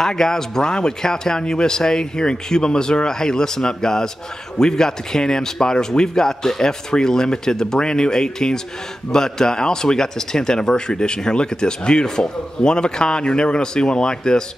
Hi guys, Brian with Cowtown USA here in Cuba, Missouri. Hey, listen up guys. We've got the Can-Am Spyders. We've got the F3 Limited, the brand new 18s, but uh, also we got this 10th anniversary edition here. Look at this, beautiful. One of a kind. You're never going to see one like this.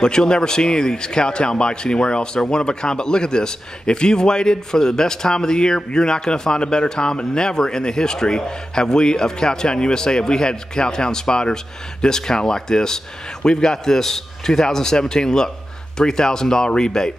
But you'll never see any of these Cowtown bikes anywhere else. They're one of a kind. But look at this. If you've waited for the best time of the year, you're not going to find a better time. Never in the history have we of Cowtown USA have we had Cowtown kind of like this. We've got this 2017 look, $3,000 rebate.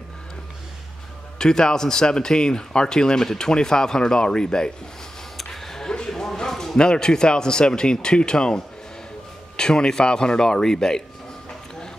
2017 RT Limited, $2,500 rebate. Another 2017 two-tone, $2,500 rebate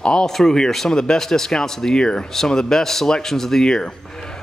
all through here some of the best discounts of the year, some of the best selections of the year.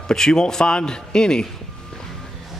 But you won't find any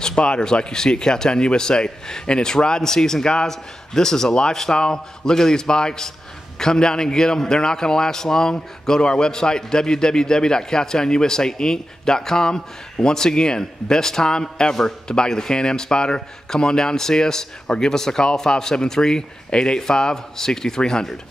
Spyders like you see at Cowtown USA. And it's riding season, guys. This is a lifestyle. Look at these bikes. Come down and get them. They're not going to last long. Go to our website, www.cowtownusainc.com. Once again, best time ever to buy the Can-Am Spyder. Come on down and see us or give us a call, 573 885 6300.